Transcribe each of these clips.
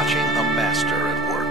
watching a master at work.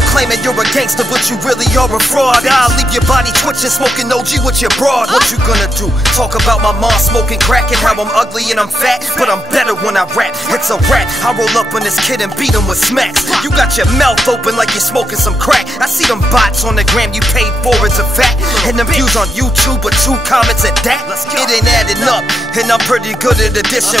Claiming you're a gangster, but you really are a fraud? I'll leave your body twitching, smoking OG with your broad. What you gonna do? Talk about my mom smoking crack and how I'm ugly and I'm fat, but I'm better when I rap. It's a rap. I roll up on this kid and beat him with smacks. You got your mouth open like you're smoking some crack. I see them bots on the gram you paid for as a fact. And them views on YouTube, but two comments at that. It ain't adding up, and I'm pretty good at addition.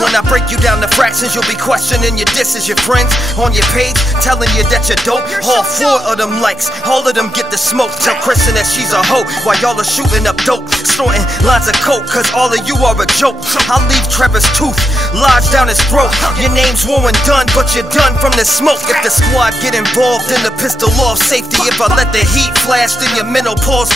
When I break you down to fractions, you'll be questioning your disses. Your friends on your page telling you that you're dope. All four of them likes, all of them get the smoke. Tell Kristen that she's a hoe while y'all are shooting up dope. Snorting lines of coke, cause all of you are a joke. I'll leave Trevor's tooth lodged down his throat. Your name's Warren Dunn, but you're done from the smoke. If the squad get involved in the pistol off safety, if I let the heat flash, then your mental pause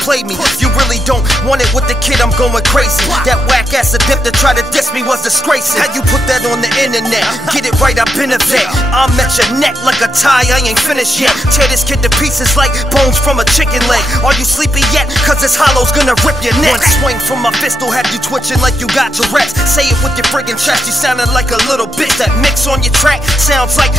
play me. You really don't want it with the kid, I'm going crazy. That whack ass attempt to try to diss me was disgracing. How you put that on the internet? Get it right, I've been a vet. I'm at your neck like a tie, I ain't finished yet. Tear this to pieces like bones from a chicken leg. Are you sleepy yet? Cause this hollow's gonna rip your neck. One swing from my pistol have you twitching like you got Tourette's. Say it with your friggin' chest, you sounding like a little bitch. That mix on your track sounds like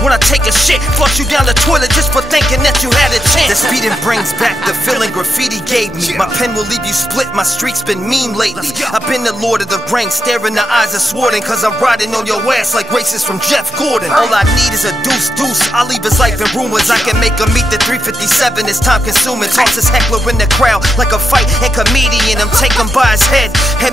when I take a shit. Flush you down the toilet just for thinking that you had a This beating brings back the feeling graffiti gave me. My pen will leave you split, my streak's been mean lately. I've been the Lord of the Rings, staring the eyes of Sauron, cause I'm riding on your ass like racists from Jeff Gordon. All I need is a deuce deuce, I'll leave his life in ruins. I can make him meet the 357, it's time consuming. Toss his heckler in the crowd like a fight and comedian. I'm take him by his head and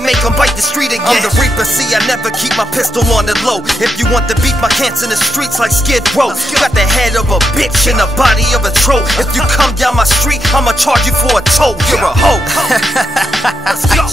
make him bite the street again. I'm the Reaper, see, I never keep my pistol on the low. If you want to beat my cans in the streets like Skid Row, got the head of a bitch and the body of a troll. If you come down my street, I'ma charge you for a toll. You're a hoe. Let's go.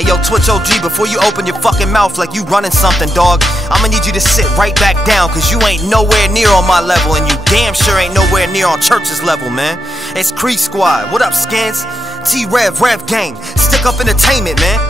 Hey yo, Twitch OG, before you open your fucking mouth like you running something, dog, I'ma need you to sit right back down, cause you ain't nowhere near on my level, and you damn sure ain't nowhere near on Church's level, man. It's Creek Squad. What up, Skins? T Rev, Rev Gang. Stick up entertainment, man.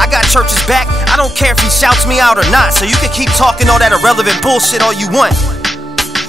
I got Church's back. I don't care if he shouts me out or not, so you can keep talking all that irrelevant bullshit all you want.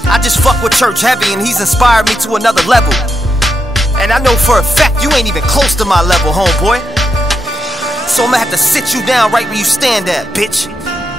I just fuck with Church heavy, and he's inspired me to another level. And I know for a fact you ain't even close to my level, homeboy. So I'ma have to sit you down right where you stand at, bitch.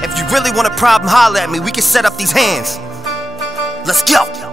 If you really want a problem, holler at me. We can set up these hands. Let's go.